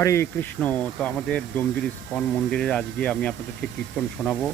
হরে কৃষ্ণ। তো আমাদের ডোমজুর ইস্কন মন্দিরে আজকে আমি আপনাদেরকে কীর্তন শোনাবো।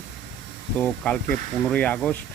তো কালকে পনেরোই আগস্ট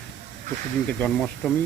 পরশুদিনকে জন্মাষ্টমী,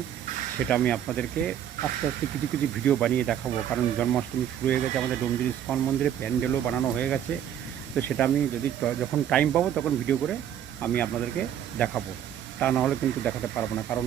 সেটা আমি আপনাদেরকে আস্তে আস্তে কিছু কিছু ভিডিও বানিয়ে দেখাবো। কারণ জন্মাষ্টমী শুরু হয়ে গেছে, আমাদের ডোমজুর ইস্কন মন্দিরে প্যান্ডেলও বানানো হয়ে গেছে। তো সেটা আমি যদি যখন টাইম পাবো তখন ভিডিও করে আমি আপনাদেরকে দেখাবো। তা না হলে কিন্তু দেখাতে পারব না, কারণ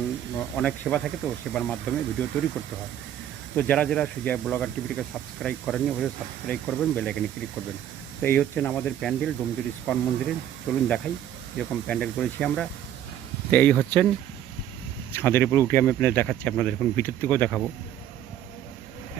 অনেক সেবা থাকে তো, সেবার মাধ্যমে ভিডিও তৈরি করতে হয়। তো যারা যারা সুজয় ব্লগার টিভিটিকে সাবস্ক্রাইব করেননি, অবশ্যই সাবস্ক্রাইব করবেন বেল আইকনে ক্লিক করবেন। তো এই হচ্ছেন আমাদের প্যান্ডেল, ডোমজুর ইস্কন মন্দিরে। চলুন দেখাই এরকম প্যান্ডেল করেছি আমরা। তো এই হচ্ছেন ছাদের উপরে উঠে আমি আপনাদের দেখাচ্ছি, আপনাদের এখন ভিতর থেকেও দেখাবো।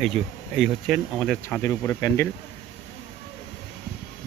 এই যে, এই হচ্ছেন আমাদের ছাদের উপরে প্যান্ডেল,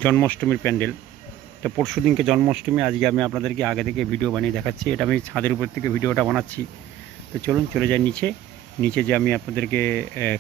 জন্মাষ্টমীর প্যান্ডেল। তো পরশু দিনকে জন্মাষ্টমী, আজকে আমি আপনাদেরকে আগে থেকে ভিডিও বানিয়ে দেখাচ্ছি। এটা আমি ছাদের উপর থেকে ভিডিওটা বানাচ্ছি। তো চলুন চলে যাই নিচে। নিচে যে আমি আপনাদেরকে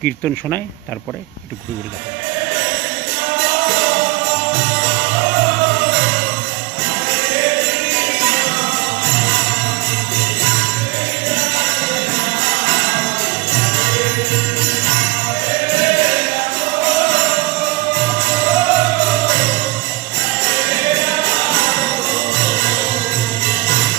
কীর্তন শোনাই তারপরে একটু ঘুরে ঘুরে দেখাবো।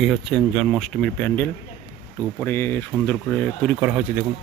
এই হচ্ছে জন্মাষ্টমীর প্যান্ডেল। তো উপরে সুন্দর করে তৈরি করা হয়েছে, দেখুন,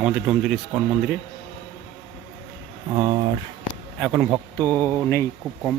আমাদের ডোমজুর ইস্কন মন্দিরে। আর এখন ভক্ত নেই, খুব কম।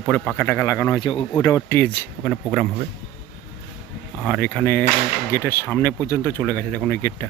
উপরে পাকা টাকা লাগানো হয়েছে ওটাও স্টেজ ওখানে প্রোগ্রাম হবে। আর এখানে গেটের সামনে পর্যন্ত চলে গেছে, দেখুন, ওই গেটটা।